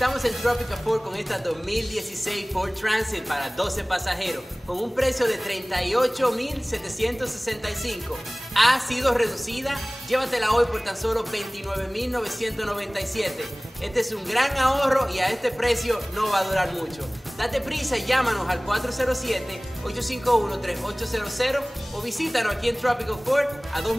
Estamos en Tropical Ford con esta 2016 Ford Transit para 12 pasajeros con un precio de 38.765. Ha sido reducida, llévatela hoy por tan solo 29.997. Este es un gran ahorro y a este precio no va a durar mucho. Date prisa y llámanos al 407-851-3800 o visítanos aquí en Tropical Ford a dos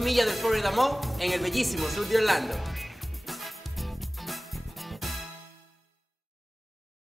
millas del Florida Mall en el bellísimo sur de Orlando.